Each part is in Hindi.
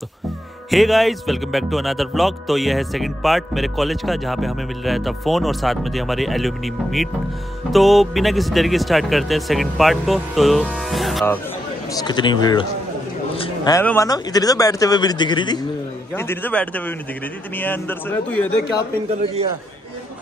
Hey guys welcome back to another vlog तो यह है सेकंड पार्ट मेरे कॉलेज का जहाँ पे हमें मिल रहा था फ़ोन और साथ में थी हमारी एल्यूमिनी मीट तो बिना किसी तरीके स्टार्ट करते हैं सेकंड पार्ट को। तो आ, कितनी भीड़। है मैं मानो इतनी तो बैठते हुए भी नहीं दिख रही थी। इतनी तो बैठते हुए भी नहीं दिख रही थी इतनी है अंदर से। तू ये देख क्या पिन कलर किया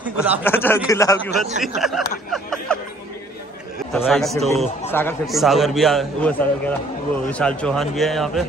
अच्छा गुलाब की बत्ती। तो गाइस तो सागर सागर भी आ वो सागर कह रहा वो विशाल चौहान भी है यहाँ पे।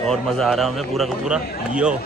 और मज़ा आ रहा है हमें पूरा का पूरा। यो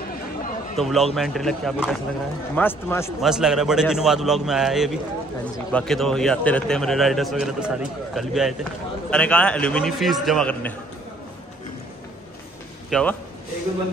तो व्लॉग में एंट्री लग के आपको कैसा लग रहा है? मस्त मस्त। मस्त लग रहा है बड़े दिनों बाद व्लॉग में आया है ये भी। बाकी तो ये आते रहते हैं मेरे राइडर्स वगैरह तो सारी कल भी आए थे। अरे कहा है? एल्यूमिनी फ़ीस जमा करने। क्या हुआ?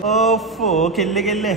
ओफो खेलने खेलने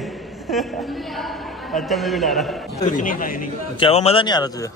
अच्छा मैं भी ला रहा। कुछ नहीं खाई नहीं। क्या हुआ? मज़ा नहीं आ रहा तुझे?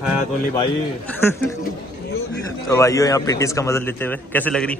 खाया तो नहीं भाई। तो भाइयों यहाँ पेटिस का मज़ा लेते हुए कैसे लग रही?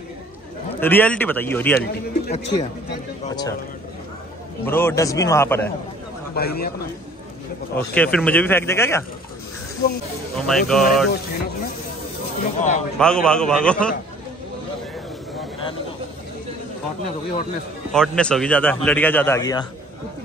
रियलिटी बताइए रियलिटी अच्छी है। अच्छा। ब्रो डस्टबिन वहाँ पर है। ओके फिर मुझे भी फेंक देगा क्या ओ माय गॉड भागो भागो भागो। हॉटनेस होगी हॉटनेस हॉटनेस होगी ज़्यादा लड़कियाँ ज़्यादा आ गई यहाँ।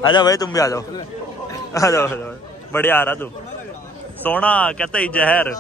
आ जाओ भाई तुम भी आ जाओ। आ जाओ आ जाओ। बढ़िया आ रहा तू। सोना कहता ही जहर।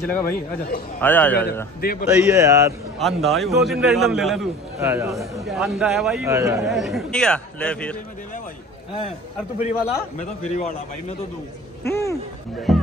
चलेगा भाई आजा। आजा आजा आजा। सही है यार। अंधा दो दिन रैंडम ले ले तू। आजा अंधा है भाई। आजा ठीक है ले फिर। अरे तू फ्री वाला? मैं तो फ्री वाला भाई मैं तो दू।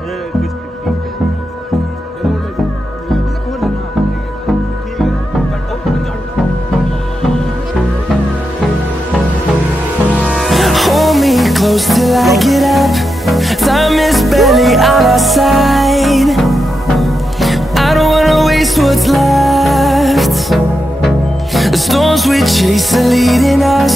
Hold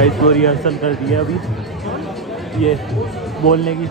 गाइस को रिहर्सल कर दिया अभी। ये बोलने की।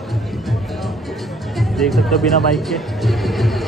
देख सकते हो बिना बाइक के।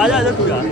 आजा आजा तू यार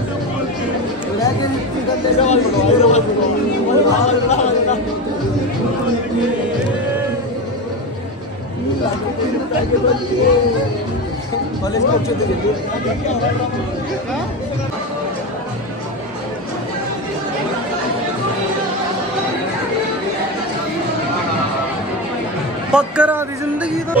पक्करा दी ज़िंदगी तो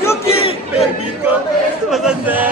क्योंकि बेबी को पसंद है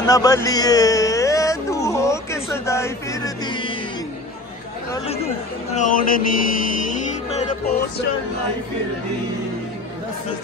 न बलिए तू हो के सदाई फिर दी कल नी मेरा पोस्टर लाई फिर दी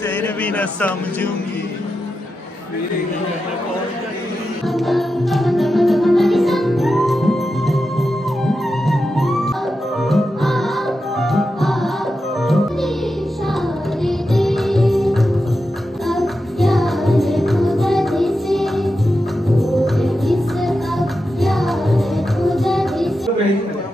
तेरे भी न समझूँगी ओवर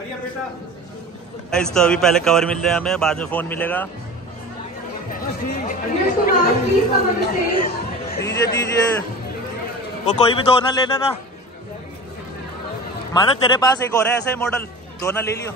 गाइस तो अभी पहले कवर मिल रहा है हमें बाद में फ़ोन मिलेगा। दीजिए दीजिए। वो कोई भी दो ना लेना ना। मानो तेरे पास एक और है ऐसा ही मॉडल दो ना ले लियो।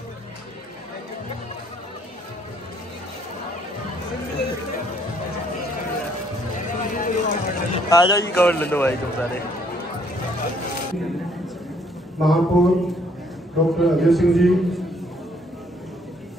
आ जाओ जी कवर ले लो भाई तुम सारे। महापौर डॉक्टर अजय सिंह जी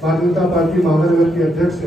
भारतीय जनता पार्टी महानगर के अध्यक्ष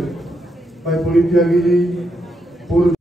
भाई पुनीत त्यागी जी पूर्व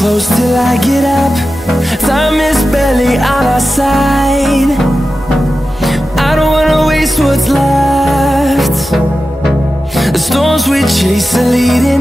close till I get up. Time is barely on our side. chase the leading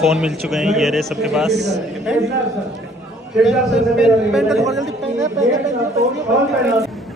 phone मिल चुके हैं ये रहे सबके पास।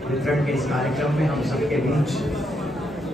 वितरण के इस कार्यक्रम में हम सबके बीच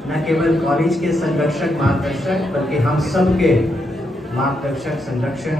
न केवल कॉलेज के संरक्षक मार्गदर्शक बल्कि हम सबके मार्गदर्शक संरक्षण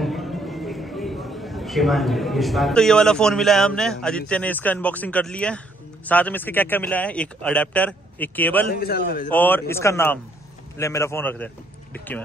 श्रीमान तो ये वाला फ़ोन मिला है हमने। आदित्य ने इसका अनबॉक्सिंग कर लिया है। साथ में इसके क्या क्या मिला है? एक अडेप्टर एक केबल और इसका नाम। ले मेरा फ़ोन रख दे डिक्की में।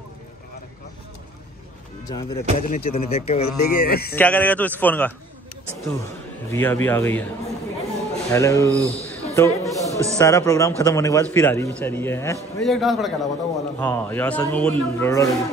जहाँ पे रखा है तो नीचे तो नहीं के देखिए। क्या करेगा तू इस फ़ोन का? तो रिया भी आ गई है। हेलो तो सारा प्रोग्राम खत्म होने के बाद फिर आ रही बेचारी है हैं? मैं एक डांस बड़ा खेला हुआ था वो वाला। हाँ यार सच में वो लड़ रही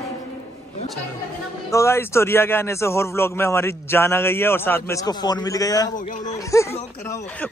तो गाइस तो रिया के आने से और व्लॉग में हमारी जान आ गई है और साथ में इसको फ़ोन मिल गया। है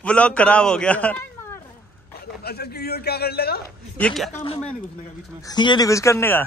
व्लॉग खराब हो गया। अच्छा क्यों ये क्या कर लेगा? ये क्या? काम में मैं नहीं घुसने का बीच में। ये नहीं कुछ करने का?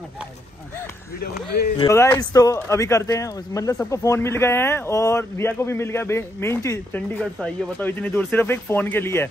तो गाइस तो अभी करते हैं मतलब सबको फ़ोन मिल गए हैं और रिया को भी मिल गया। मेन चीज़ चंडीगढ़ से आई है बताओ इतनी दूर सिर्फ़ एक फ़ोन के लिए।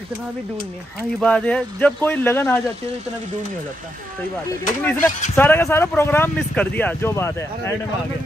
इतना भी दूर नहीं हाँ। ये बात है जब कोई लगन आ जाती है तो इतना भी दूर नहीं हो जाता। सही बात है। लेकिन इसने सारा का सारा प्रोग्राम मिस कर दिया जो बात है। एंड में आ गए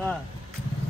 हाँ।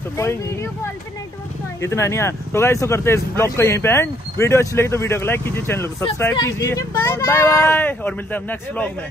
तो कोई नहीं वीडियो कॉल पे नेटवर्क तो आएगा। इतना नहीं आया तो गाइस तो करते हैं इस ब्लॉग का यहीं पे एंड वीडियो अच्छी लगी तो वीडियो को लाइक कीजिए चैनल को सब्सक्राइब कीजिए। बाय बाय और मिलते हैं नेक्स्ट ब्लॉग में।